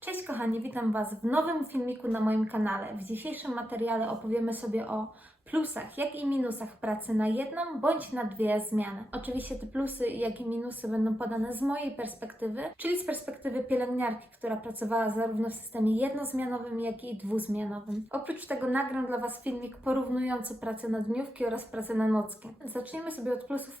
Cześć kochani, witam Was w nowym filmiku na moim kanale. W dzisiejszym materiale opowiemy sobie o plusach, jak i minusach pracy na jedną bądź na dwie zmiany. Oczywiście te plusy, jak i minusy będą podane z mojej perspektywy, czyli z perspektywy pielęgniarki, która pracowała zarówno w systemie jednozmianowym, jak i dwuzmianowym. Oprócz tego nagram dla Was filmik porównujący pracę na dniówki oraz pracę na nocki. Zacznijmy sobie od plusów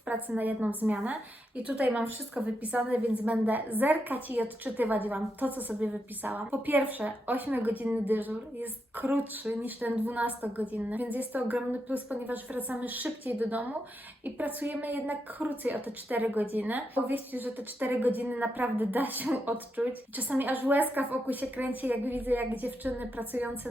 pracy na jedną zmianę i tutaj mam wszystko wypisane, więc będę zerkać i odczytywać Wam to, co sobie wypisałam. Po pierwsze, 8-godzinny dyżur jest krótszy niż ten 12-godzinny, więc jest to ogromny plus, ponieważ wracamy szybciej do domu i pracujemy jednak krócej o te 4 godziny. Powieście, że te 4 godziny naprawdę da się odczuć. Czasami aż łezka w oku się kręci, jak widzę, jak dziewczyny pracujące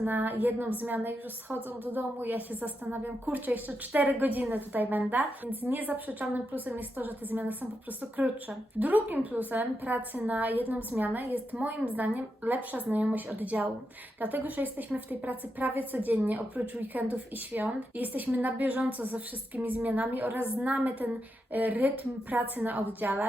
na jedną zmianę już schodzą do domu. Ja się zastanawiam, kurczę, jeszcze 4 godziny tutaj będę, więc niezaprzeczalnym plusem jest to, że te zmiany są po prostu krótsze. Drugim plusem pracy na jedną zmianę jest moim zdaniem lepsza znajomość oddziału. Dlatego, że jesteśmy w tej pracy prawie codziennie, oprócz weekendów i świąt. Jesteśmy na bieżąco ze wszystkimi zmianami oraz znamy ten rytm pracy na oddziale.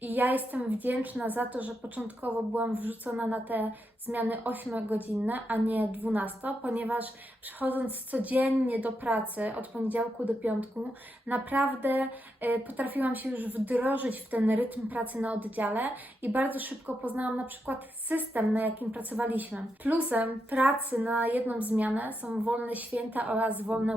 I ja jestem wdzięczna za to, że początkowo byłam wrzucona na te zmiany 8-godzinne, a nie 12, ponieważ przychodząc codziennie do pracy od poniedziałku do piątku, naprawdę e, potrafiłam się już wdrożyć w ten rytm pracy na oddziale i bardzo szybko poznałam na przykład system, na jakim pracowaliśmy. Plusem pracy na jedną zmianę są wolne święta oraz wolne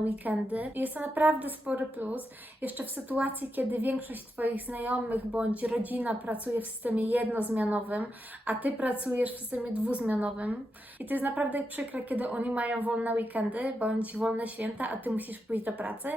weekendy. Jest to naprawdę spory plus. Jeszcze w sytuacji, kiedy większość Twoich znajomych bądź rodzina pracuje w systemie jednozmianowym, a Ty pracujesz w systemie dwuzmianowym. I to jest naprawdę przykre, kiedy oni mają wolne weekendy bądź wolne święta, a Ty musisz pójść do pracy,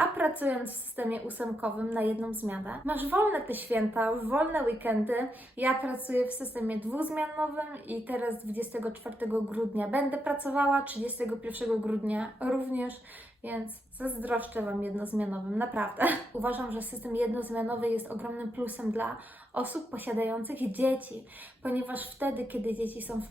a pracując w systemie ósemkowym na jedną zmianę, masz wolne te święta, wolne weekendy. Ja pracuję w systemie dwuzmianowym i teraz 24 grudnia będę pracowała, 31 grudnia również, więc zazdroszczę Wam jednozmianowym, naprawdę. Uważam, że system jednozmianowy jest ogromnym plusem dla osób posiadających dzieci, ponieważ wtedy, kiedy dzieci są w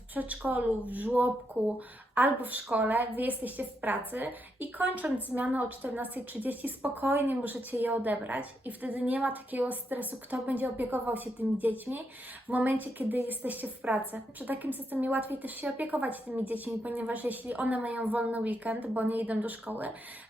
przedszkolu, w żłobku albo w szkole, Wy jesteście w pracy i kończąc zmianę o 14.30 spokojnie możecie je odebrać i wtedy nie ma takiego stresu, kto będzie opiekował się tymi dziećmi w momencie, kiedy jesteście w pracy. Przy takim systemie łatwiej też się opiekować tymi dziećmi, ponieważ jeśli one mają wolny weekend, bo nie idą do szkoły,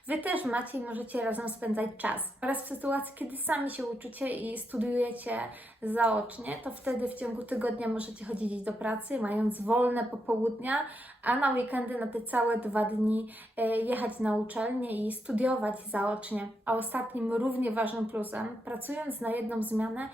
Wy też macie i możecie razem spędzać czas. Oraz w sytuacji, kiedy sami się uczycie i studiujecie zaocznie, to wtedy w ciągu tygodnia możecie chodzić do pracy, mając wolne popołudnia, a na weekendy, na te całe dwa dni e, jechać na uczelnię i studiować zaocznie. A ostatnim równie ważnym plusem, pracując na jedną zmianę,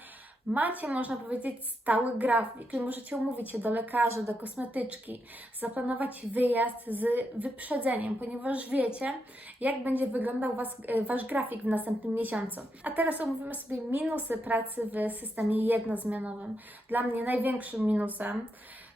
macie, można powiedzieć, stały grafik, czyli możecie umówić się do lekarza, do kosmetyczki, zaplanować wyjazd z wyprzedzeniem, ponieważ wiecie, jak będzie wyglądał was, e, Wasz grafik w następnym miesiącu. A teraz omówimy sobie minusy pracy w systemie jednozmianowym. Dla mnie największym minusem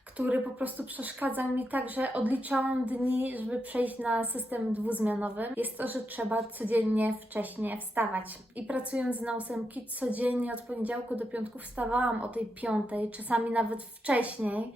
który po prostu przeszkadzał mi tak, że odliczałam dni, żeby przejść na system dwuzmianowy, jest to, że trzeba codziennie wcześnie wstawać. I pracując na ósemki, codziennie od poniedziałku do piątku wstawałam o tej piątej, czasami nawet wcześniej.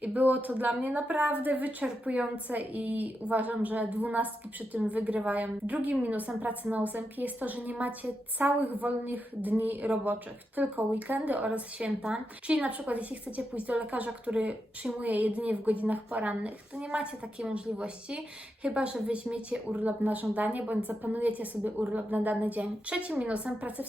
I było to dla mnie naprawdę wyczerpujące i uważam, że dwunastki przy tym wygrywają. Drugim minusem pracy na ósemki jest to, że nie macie całych wolnych dni roboczych, tylko weekendy oraz święta. Czyli na przykład jeśli chcecie pójść do lekarza, który przyjmuje jedynie w godzinach porannych, to nie macie takiej możliwości, chyba że weźmiecie urlop na żądanie bądź zaplanujecie sobie urlop na dany dzień. Trzecim minusem pracy w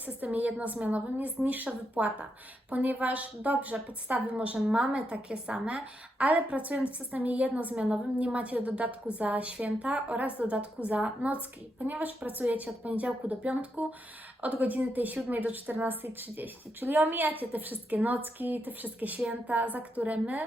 systemie jednozmianowym jest niższa wypłata, ponieważ dobrze, podstawy może mamy takie same, ale pracując w systemie jednozmianowym nie macie dodatku za święta oraz dodatku za nocki, ponieważ pracujecie od poniedziałku do piątku od godziny tej 7 do 14.30, czyli omijacie te wszystkie nocki, te wszystkie święta, za które my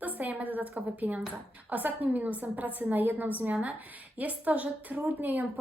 dostajemy dodatkowe pieniądze. Ostatnim minusem pracy na jedną zmianę jest to, że trudniej ją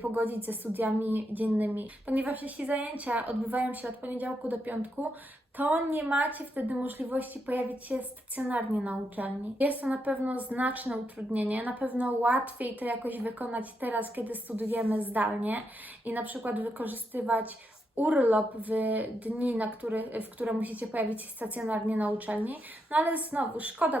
pogodzić ze studiami dziennymi, ponieważ jeśli zajęcia odbywają się od poniedziałku do piątku, to nie macie wtedy możliwości pojawić się stacjonarnie na uczelni. Jest to na pewno znaczne utrudnienie, na pewno łatwiej to jakoś wykonać teraz, kiedy studujemy zdalnie i na przykład wykorzystywać urlop w dni, na który, w które musicie pojawić się stacjonarnie na uczelni. No ale znowu, szkoda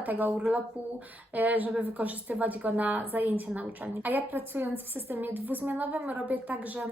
tego urlopu, e, żeby wykorzystywać go na zajęcia na uczelni. A ja pracując w systemie dwuzmianowym robię tak, że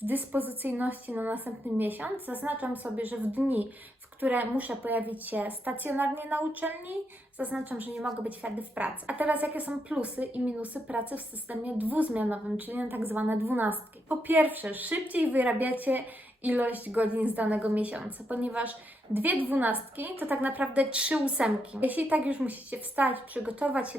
w dyspozycyjności na następny miesiąc zaznaczam sobie, że w dni, w które muszę pojawić się stacjonarnie na uczelni, zaznaczam, że nie mogę być wtedy w pracy. A teraz jakie są plusy i minusy pracy w systemie dwuzmianowym, czyli na tak zwane dwunastki? Po pierwsze, szybciej wyrabiacie ilość godzin z danego miesiąca, ponieważ dwie dwunastki to tak naprawdę trzy ósemki. Jeśli tak już musicie wstać, przygotować się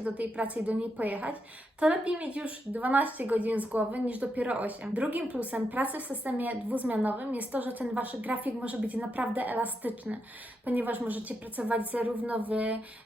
do tej pracy i do niej pojechać, to lepiej mieć już 12 godzin z głowy niż dopiero 8. Drugim plusem pracy w systemie dwuzmianowym jest to, że ten wasz grafik może być naprawdę elastyczny, ponieważ możecie pracować zarówno w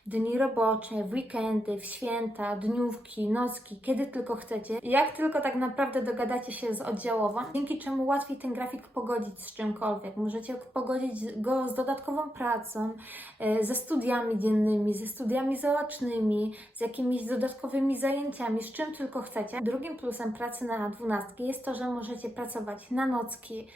dni robocze, w weekendy, w święta, dniówki, nocki, kiedy tylko chcecie. Jak tylko tak naprawdę dogadacie się z oddziałową, dzięki czemu łatwiej ten grafik pogodzić z czymkolwiek. Możecie pogodzić go z dodatkową pracą, e, ze studiami dziennymi, ze studiami zaocznymi, z jakimiś dodatkowymi zajęciami, z czym tylko chcecie. Drugim plusem pracy na dwunastki jest to, że możecie pracować na nocki,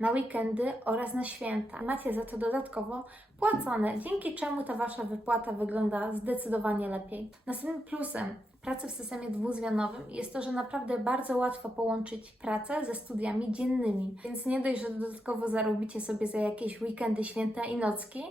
na weekendy oraz na święta. Macie za to dodatkowo płacone, dzięki czemu ta Wasza wypłata wygląda zdecydowanie lepiej. Następnym plusem pracy w systemie dwuzmianowym jest to, że naprawdę bardzo łatwo połączyć pracę ze studiami dziennymi. Więc nie dość, że dodatkowo zarobicie sobie za jakieś weekendy, święta i nocki,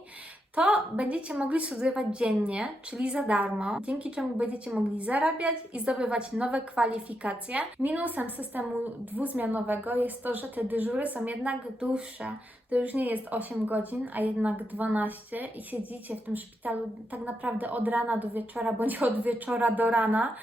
to będziecie mogli studiować dziennie, czyli za darmo, dzięki czemu będziecie mogli zarabiać i zdobywać nowe kwalifikacje. Minusem systemu dwuzmianowego jest to, że te dyżury są jednak dłuższe. To już nie jest 8 godzin, a jednak 12 i siedzicie w tym szpitalu tak naprawdę od rana do wieczora, bądź od wieczora do rana,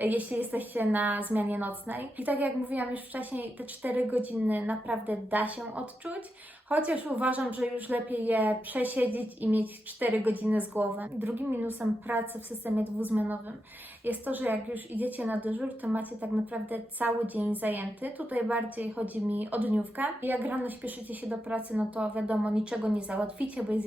jeśli jesteście na zmianie nocnej. I tak jak mówiłam już wcześniej, te 4 godziny naprawdę da się odczuć, chociaż uważam, że już lepiej je przesiedzieć i mieć 4 godziny z głowy. Drugim minusem pracy w systemie dwuzmianowym jest to, że jak już idziecie na dyżur, to macie tak naprawdę cały dzień zajęty. Tutaj bardziej chodzi mi o dniówkę. Jak rano śpieszycie się do pracy, no to wiadomo, niczego nie załatwicie, bo jest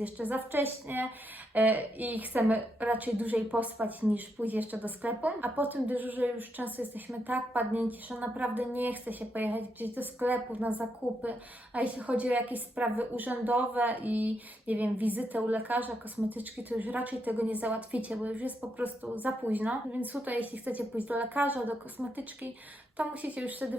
jeszcze za wcześnie e, i chcemy raczej dłużej pospać niż pójść jeszcze do sklepu. A po tym dyżurze już często jesteśmy tak padnięci, że naprawdę nie chce się pojechać gdzieś do sklepu na zakupy. A jeśli chodzi o jakieś sprawy urzędowe i nie wiem, wizytę u lekarza, kosmetyczki, to już raczej tego nie załatwicie, bo już jest po prostu za późno. Więc tutaj, jeśli chcecie pójść do lekarza, do kosmetyczki, to musicie już wtedy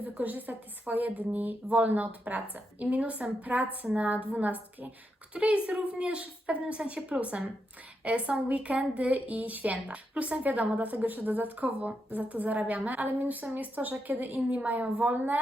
wykorzystać te swoje dni wolne od pracy. I minusem pracy na dwunastki, który jest również w pewnym sensie plusem, e, są weekendy i święta. Plusem wiadomo, dlatego że dodatkowo za to zarabiamy, ale minusem jest to, że kiedy inni mają wolne,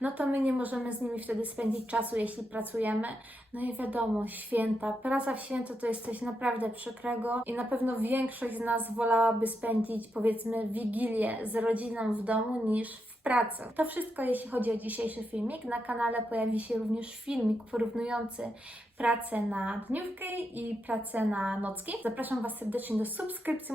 no to my nie możemy z nimi wtedy spędzić czasu, jeśli pracujemy. No i wiadomo, święta. Praca w święta to jest coś naprawdę przykrego i na pewno większość z nas wolałaby spędzić powiedzmy wigilię z rodziną w domu niż w pracy. To wszystko jeśli chodzi o dzisiejszy filmik. Na kanale pojawi się również filmik porównujący pracę na dniówkę i pracę na nocki. Zapraszam Was serdecznie do subskrypcji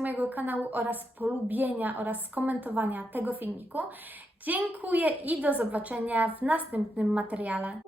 mojego kanału oraz polubienia oraz komentowania tego filmiku. Dziękuję i do zobaczenia w następnym materiale.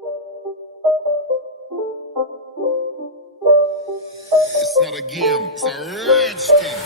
again. It's.